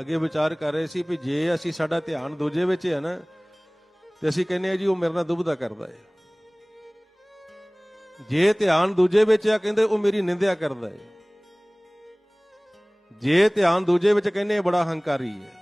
ਅੱਗੇ ਵਿਚਾਰ ਕਰ ਰਹੇ ਸੀ ਵੀ ਜੇ ਅਸੀਂ ਸਾਡਾ ਧਿਆਨ ਦੂਜੇ ਵਿੱਚ ਹੈ ਨਾ, ਤੇ ਅਸੀਂ ਕਹਿੰਦੇ ਆ ਜੀ ਉਹ ਮੇਰੇ ਨਾਲ ਦੁਬਦਾ ਕਰਦਾ ਹੈ। ਜੇ ਧਿਆਨ ਦੂਜੇ ਵਿੱਚ ਆ, ਕਹਿੰਦੇ ਉਹ ਮੇਰੀ ਨਿੰਦਿਆ ਕਰਦਾ ਹੈ। ਜੇ ਧਿਆਨ ਦੂਜੇ ਵਿੱਚ ਕਹਿੰਦੇ ਬੜਾ ਹੰਕਾਰੀ ਹੈ।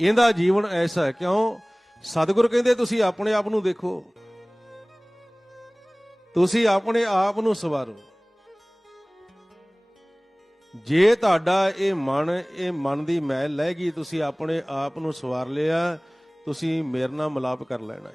ਇਹਦਾ ਜੀਵਨ ਐਸਾ ਕਿਉਂ? ਸਤਿਗੁਰ ਕਹਿੰਦੇ ਤੁਸੀਂ ਆਪਣੇ ਆਪ ਨੂੰ ਦੇਖੋ। ਤੁਸੀਂ ਆਪਣੇ ਆਪ ਨੂੰ ਸਵਾਰੋ। ਜੇ ਤੁਹਾਡਾ ਇਹ ਮਨ ਇਹ ਮਨ ਦੀ ਮੈਲ ਲੈ ਗਈ, ਤੁਸੀਂ ਆਪਣੇ ਆਪ ਨੂੰ ਸਵਾਰ ਲਿਆ, ਤੁਸੀਂ ਮੇਰੇ ਨਾਲ ਮਿਲਾਪ ਕਰ ਲੈਣਾ ਹੈ।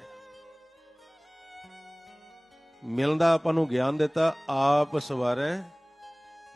ਮਿਲਦਾ ਆਪਾਂ ਨੂੰ ਗਿਆਨ ਦਿੱਤਾ, ਆਪ ਸਵਾਰੈ,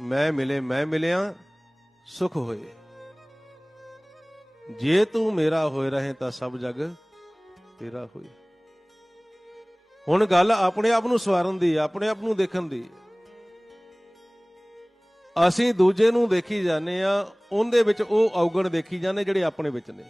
ਮੈਂ ਮਿਲੇ, ਮੈਂ ਮਿਲਿਆ, ਸੁਖ ਹੋਏ। ਜੇ ਤੂੰ ਮੇਰਾ ਹੋਏ ਰਹੇ ਤਾਂ ਸਭ ਜਗ ਤੇਰਾ ਹੋਏ। ਹੁਣ ਗੱਲ ਆਪਣੇ ਆਪ ਨੂੰ ਸਵਾਰਨ ਦੀ, ਆਪਣੇ ਆਪ ਨੂੰ ਦੇਖਣ ਦੀ। ਅਸੀਂ ਦੂਜੇ ਨੂੰ ਦੇਖੀ ਜਾਂਦੇ ਆ, ਉਹਦੇ ਵਿੱਚ ਉਹ ਔਗਣ ਦੇਖੀ ਜਾਂਦੇ ਜਿਹੜੇ ਆਪਣੇ ਵਿੱਚ ਨੇ।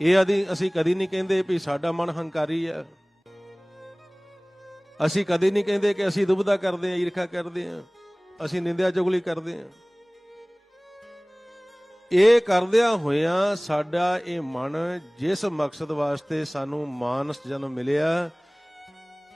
ਇਹ ਆਦੀ ਅਸੀਂ ਕਦੀ ਨਹੀਂ ਕਹਿੰਦੇ ਵੀ ਸਾਡਾ ਮਨ ਹੰਕਾਰੀ ਹੈ ਅਸੀਂ ਕਦੀ ਨਹੀਂ ਕਹਿੰਦੇ ਕਿ ਅਸੀਂ ਦੁਬਦਾ ਕਰਦੇ ਆ, ਈਰਖਾ ਕਰਦੇ ਆ, ਅਸੀਂ ਨਿੰਦਿਆ ਚੁਗਲੀ ਕਰਦੇ ਆ। ਇਹ ਕਰਦਿਆਂ ਹੋਇਆਂ ਸਾਡਾ ਇਹ ਮਨ ਜਿਸ ਮਕਸਦ ਵਾਸਤੇ ਸਾਨੂੰ ਮਾਨਸ ਜਨਮ ਮਿਲਿਆ,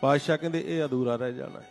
ਪਾਤਸ਼ਾਹ ਕਹਿੰਦੇ ਇਹ ਅਧੂਰਾ ਰਹਿ ਜਾਣਾ ਹੈ।